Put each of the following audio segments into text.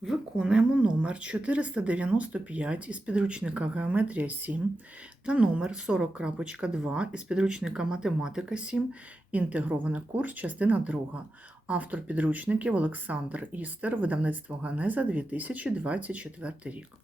Виконуємо номер 495 із підручника Геометрія 7 та номер 40.2 із підручника Математика 7, інтегрований курс, частина 2. Автор підручників Олександр Істер, видавництво Ганеза 2024 рік.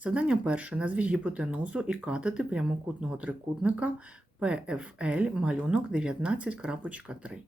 Завдання перше. Назвіть гіпотенузу і катети прямокутного трикутника ПФЛ малюнок 19.3.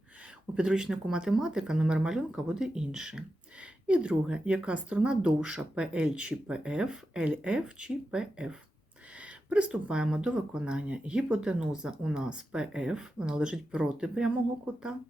У підручнику математика номер малюнка буде інший. І друге, яка сторона довша PL чи PF, LF чи PF. Приступаємо до виконання. Гіпотенуза у нас PF, вона лежить проти прямого кута.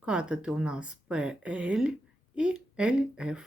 Катети у нас PL і LF.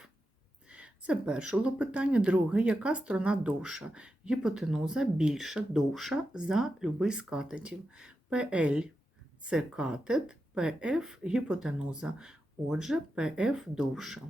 Це перше було питання. Друге, яка сторона довша? Гіпотенуза більша, довша за любий з катетів. PL – це катет, PF – гіпотенуза. Отже, PF довша.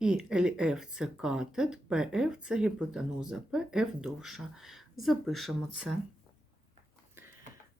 І LF – це катет, PF – це гіпотенуза, PF довша. Запишемо це.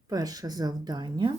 Перше завдання.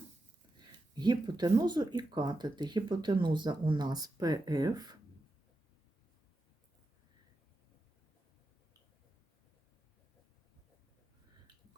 Гіпотенузу і катети. Гіпотенуза у нас PF.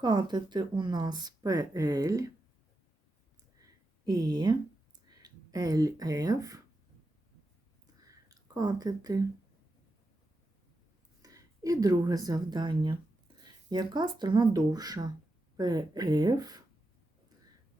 Катети у нас PL і LF катети. І друге завдання. Яка сторона довша? PF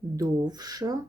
довша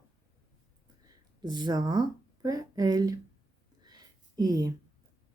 за PL. І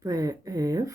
PF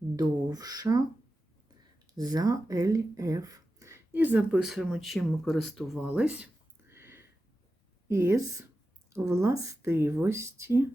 довша за LF. І записуємо, чим ми користувались із властивості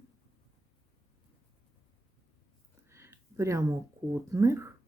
прямокутних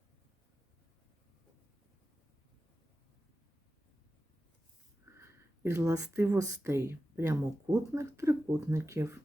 із властивостей прямокутних трикутників.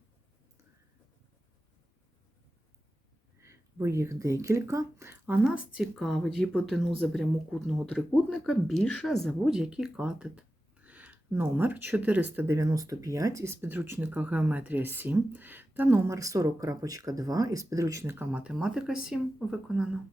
Бо їх декілька, а нас цікавить гіпотенуза прямокутного трикутника більша за будь-який катет. Номер 495 із підручника Геометрія 7 та номер 40.2 із підручника Математика 7 виконано.